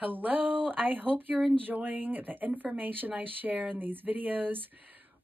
Hello, I hope you're enjoying the information I share in these videos,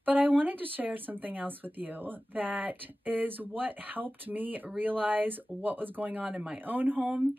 but I wanted to share something else with you that is what helped me realize what was going on in my own home.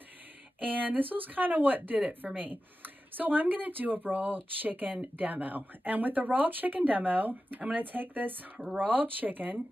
And this was kind of what did it for me. So I'm to do a raw chicken demo. And with the raw chicken demo, I'm to take this raw chicken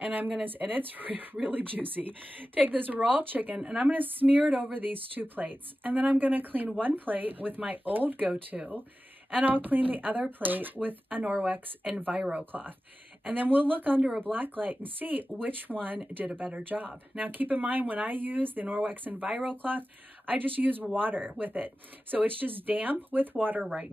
and I'm gonna, and it's really juicy. Take this raw chicken and I'm gonna smear it over these two plates. And then I'm gonna clean one plate with my old go-to and I'll clean the other plate with a Norwex Enviro cloth. And then we'll look under a black light and see which one did a better job. Now keep in mind when I use the Norwex Enviro cloth, I just use water with it. So it's just damp with water right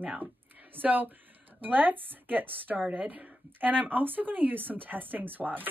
now. So let's get started. And I'm also going to use some testing swabs.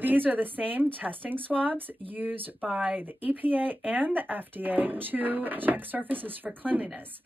These are the same testing swabs used by the EPA and the FDA to check surfaces for cleanliness.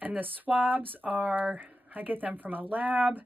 And the swabs are, I get them from a lab.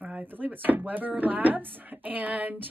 I believe it's Weber Labs. And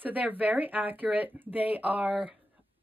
so they're very accurate. They are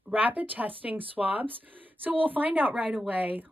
rapid testing swabs. So we'll find out right away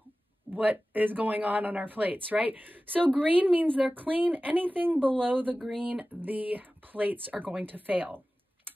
what is going on on our plates, right? So green means they're clean. Anything below the green, the plates are going to fail.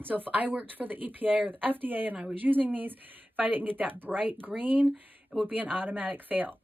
So if I worked for the EPA or the FDA and I was using these, if I didn't get that bright green, it would be an automatic fail.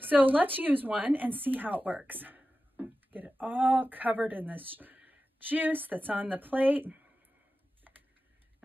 So let's use one and see how it works. Get it all covered in this juice that's on the plate.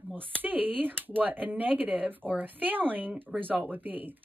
And we'll see what a negative or a failing result would be.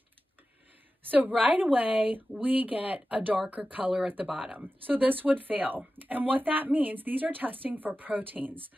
So right away, we get a darker color at the bottom. So this would fail. And what that means, these are testing for proteins.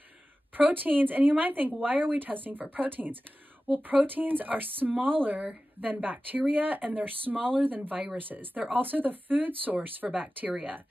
Proteins, and you might think, why are we testing for proteins? Well, proteins are smaller than bacteria and they're smaller than viruses. They're also the food source for bacteria.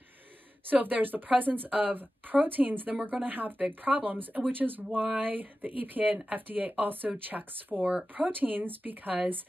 So if there's the presence of proteins, then we're going to have big problems, which is why the EPA and FDA also checks for proteins because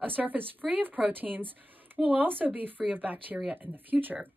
a surface free of proteins will also be free of bacteria in the future.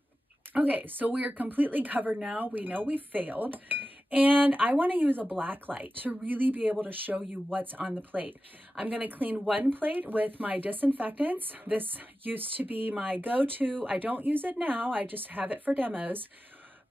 Okay, so we're completely covered now. We know we failed. And I want to use a black light to really be able to show you what's on the plate. I'm going to clean one plate with my disinfectants. This used to be my go-to. I don't use it now. I just have it for demos.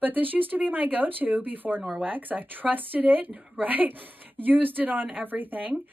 But this used to be my go-to before Norwex. I trusted it, right? Used it on everything.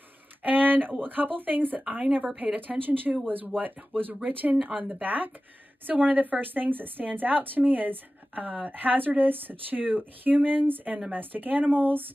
And a couple things that I never paid attention to was what was written on the back. So one of the first things that stands out to me is uh, hazardous to humans and domestic animals.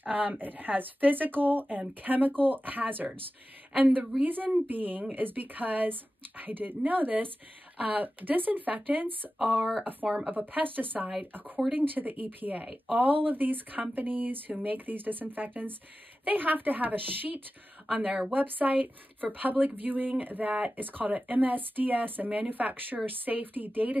Um, it has physical and chemical hazards. And the reason being is because, I didn't know this, uh, disinfectants are a form of a pesticide according to the EPA. All of these companies who make these disinfectants, they have to have a sheet on their website for public viewing that is called an MSDS, a manufacturer safety data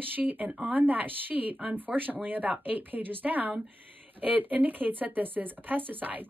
sheet. And on that sheet, unfortunately, about eight pages down, it indicates that this is a pesticide.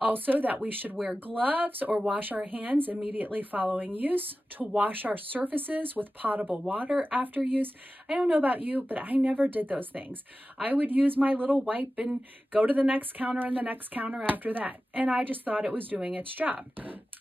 Also that we should wear gloves or wash our hands immediately following use, to wash our surfaces with potable water after use. I don't know about you, but I never did those things. I would use my little wipe and go to the next counter and the next counter after that. And I just thought it was doing its job.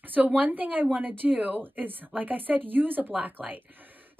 So one thing I want to do is, like I said, use a black light.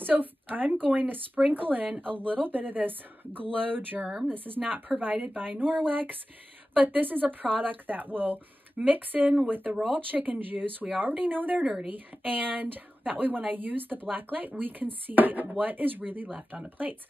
So I'm going to sprinkle in a little bit of this Glo Germ. This is not provided by Norwex, but this is a product that will mix in with the raw chicken juice. We already know they're dirty. And that way when I use the black light, we can see what is really left on the plates.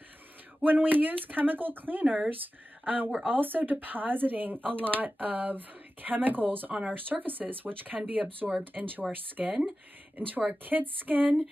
When we use chemical cleaners, uh, we're also depositing a lot of chemicals on our surfaces, which can be absorbed into our skin, into our kids' skin,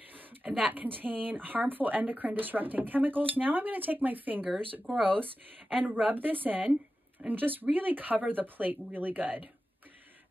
and that contain harmful endocrine disrupting chemicals. Now I'm going to take my fingers, gross, and rub this in and just really cover the plate really good.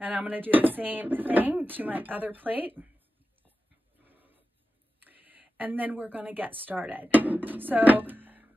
And I'm going to do the same thing to my other plate. And then we're going to get started. So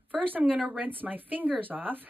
first I'm going to rinse my fingers off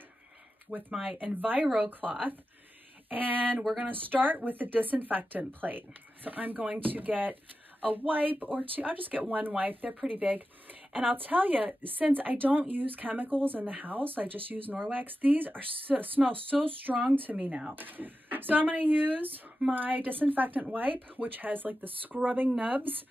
with my Enviro cloth. And we're to start with the disinfectant plate. So I'm going to get a wipe or two. I'll just get one wipe. They're pretty big. And I'll tell you, since I don't use chemicals in the house, I just use Norwex, these are so, smell so strong to me now. So I'm going to use my disinfectant wipe, which has like the scrubbing nubs.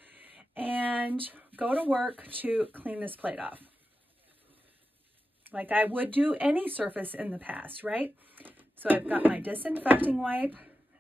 and go to work to clean this plate off. Like I would do any surface in the past, right? So I've got my disinfecting wipe.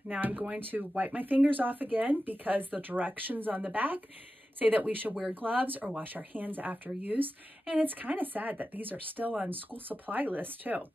Now I'm going to wipe my fingers off again because the directions on the back say that we should wear gloves or wash our hands after use. And it's kind of sad that these are still on school supply list too.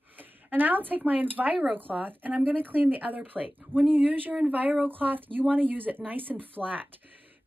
And I'll take my Enviro cloth and I'm gonna clean the other plate. When you use your Enviro cloth, you wanna use it nice and flat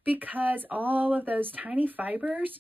because all of those tiny fibers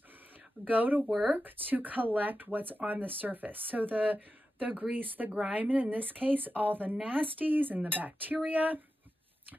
go to work to collect what's on the surface. So the, the grease, the grime, and in this case, all the nasties and the bacteria,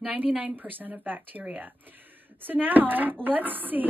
99% of bacteria. So now let's see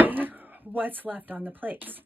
what's left on the plates.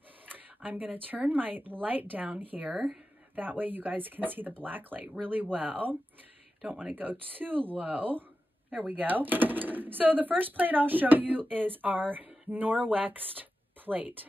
I'm gonna turn my light down here. That way you guys can see the black light really well. Don't wanna go too low. There we go. So the first plate I'll show you is our Norwex plate.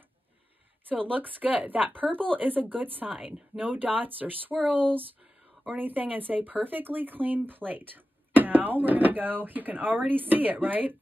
So it looks good. That purple is a good sign. No dots or swirls or anything. It's a perfectly clean plate. Now we're gonna go, you can already see it, right?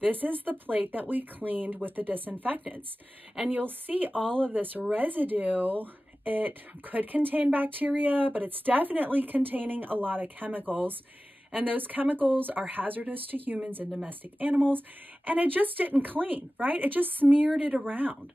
This is the plate that we cleaned with the disinfectants. And you'll see all of this residue. It could contain bacteria, but it's definitely containing a lot of chemicals. And those chemicals are hazardous to humans and domestic animals. And it just didn't clean, right? It just smeared it around.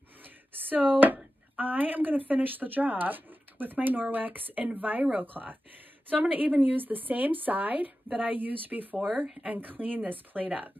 So I am gonna finish the job with my Norwex Enviro cloth. So I'm gonna even use the same side that I used before and clean this plate up.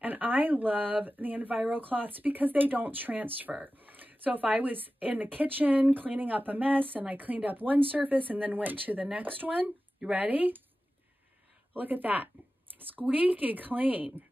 And I love the Enviro cloths because they don't transfer. So if I was in the kitchen cleaning up a mess and I cleaned up one surface and then went to the next one, you ready? Look at that, squeaky clean.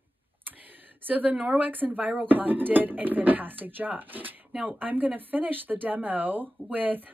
So the Norwex Enviro cloth did a fantastic job. Now I'm gonna finish the demo with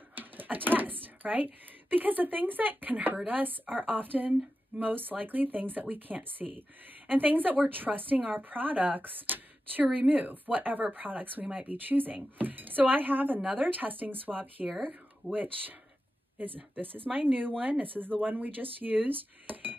a test, right? Because the things that can hurt us are often most likely things that we can't see and things that we're trusting our products to remove, whatever products we might be choosing. So I have another testing swab here, which is, this is my new one. This is the one we just used.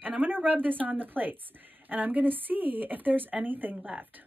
And I'm gonna rub this on the plates and I'm gonna see if there's anything left.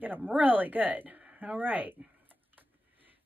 Get them really good. All right.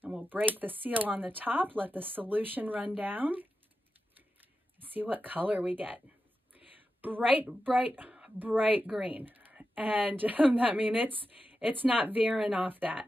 And we'll break the seal on the top, let the solution run down see what color we get. Bright, bright, bright green. And um, I mean, it's, it's not veering off that.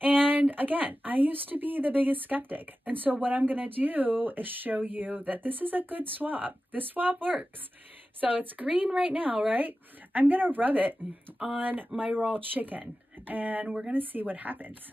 And again, I used to be the biggest skeptic. And so what I'm to do is show you that this is a good swab. This swab works. So it's green right now, right? I'm to rub it on my raw chicken and we're to see what happens.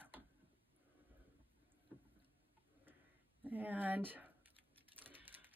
And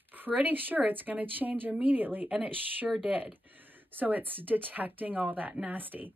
pretty sure it's to change immediately, and it sure did. So it's detecting all that nasty.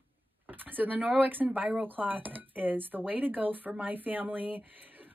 So the Norwex Enviro cloth is the way to go for my family.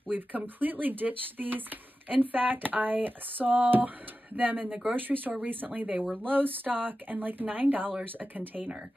We've completely ditched these. In fact, I saw them in the grocery store recently. They were low stock and like $9 a container.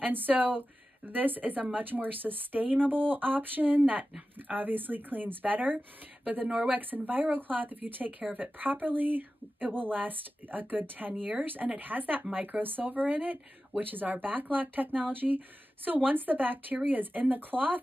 And so this is a much more sustainable option that obviously cleans better, but the Norwex EnviroCloth, if you take care of it properly, it will last a good 10 years and it has that micro silver in it, which is our BacLock technology. So once the bacteria is in the cloth,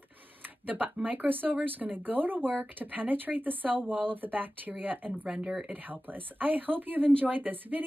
the microsilver is going to go to work to penetrate the cell wall of the bacteria and render it helpless. I hope you've enjoyed this video.